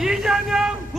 이재명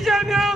Bijan ya